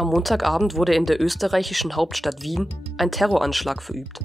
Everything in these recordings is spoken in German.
Am Montagabend wurde in der österreichischen Hauptstadt Wien ein Terroranschlag verübt.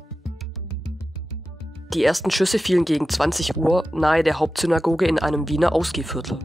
Die ersten Schüsse fielen gegen 20 Uhr nahe der Hauptsynagoge in einem Wiener Ausgehviertel.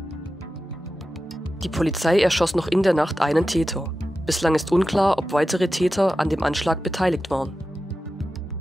Die Polizei erschoss noch in der Nacht einen Täter. Bislang ist unklar, ob weitere Täter an dem Anschlag beteiligt waren.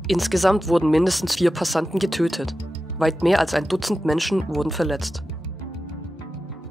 Insgesamt wurden mindestens vier Passanten getötet. Weit mehr als ein Dutzend Menschen wurden verletzt.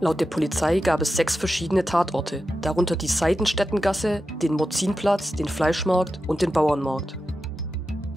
Laut der Polizei gab es sechs verschiedene Tatorte, darunter die Seitenstättengasse, den Mozinplatz, den Fleischmarkt und den Bauernmarkt.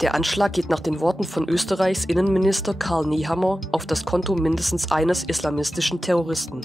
Der Anschlag geht nach den Worten von Österreichs Innenminister Karl Nehammer auf das Konto mindestens eines islamistischen Terroristen.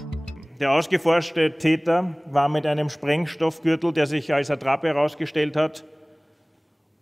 Der ausgeforschte Täter war mit einem Sprengstoffgürtel, der sich als Attrappe herausgestellt hat,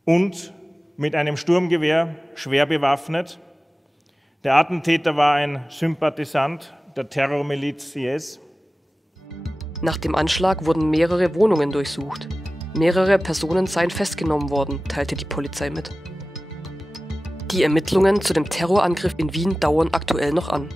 und mit einem Sturmgewehr schwer bewaffnet. Der Attentäter war ein Sympathisant der Terrormiliz IS. Nach dem Anschlag wurden mehrere Wohnungen durchsucht. Mehrere Personen seien festgenommen worden, teilte die Polizei mit. Die Ermittlungen zu dem Terrorangriff in Wien dauern aktuell noch an.